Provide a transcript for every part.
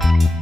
Thank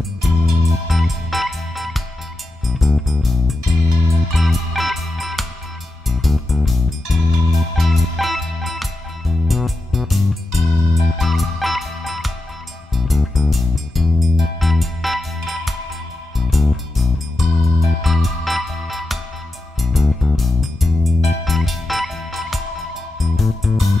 Música